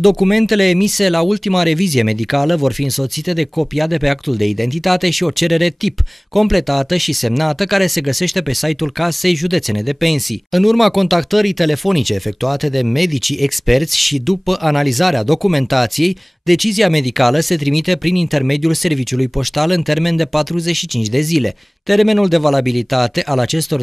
Documentele emise la ultima revizie medicală vor fi însoțite de copia de pe actul de identitate și o cerere tip, completată și semnată, care se găsește pe site-ul Casei Județene de Pensii. În urma contactării telefonice efectuate de medicii experți și după analizarea documentației, decizia medicală se trimite prin intermediul serviciului poștal în termen de 45 de zile. Termenul de valabilitate al acestor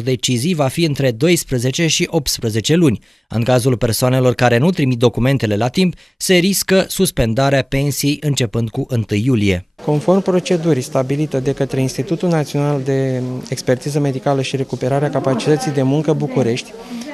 decizii va fi între 12 și 18 luni. În cazul persoanelor care nu trimit documentele la timp, se riscă suspendarea pensiei începând cu 1 iulie. Conform procedurii stabilită de către Institutul Național de Expertiză Medicală și Recuperarea Capacității de Muncă București,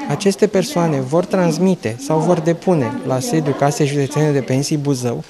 aceste persoane vor transmite sau vor depune la sediul Casei Județene de Pensii Buzău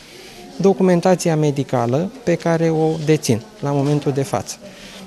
documentația medicală pe care o dețin la momentul de față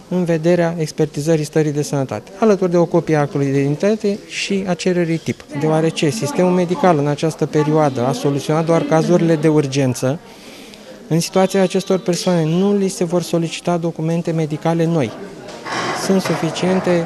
în vederea expertizării stării de sănătate, alături de o copie a actului de identitate și a cererii tip, deoarece sistemul medical în această perioadă a soluționat doar cazurile de urgență, în situația acestor persoane nu li se vor solicita documente medicale noi. Sunt suficiente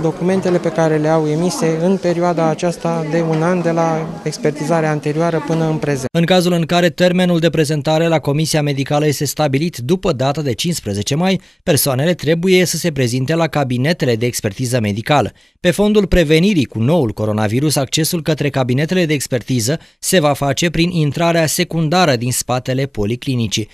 documentele pe care le au emise în perioada aceasta de un an de la expertizarea anterioară până în prezent. În cazul în care termenul de prezentare la Comisia Medicală este stabilit după data de 15 mai, persoanele trebuie să se prezinte la cabinetele de expertiză medicală. Pe fondul prevenirii cu noul coronavirus, accesul către cabinetele de expertiză se va face prin intrarea secundară din spatele policlinicii.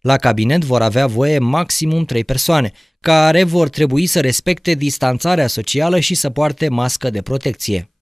La cabinet vor avea voie maximum 3 persoane care vor trebui să respecte distanțarea socială și să poarte mască de protecție.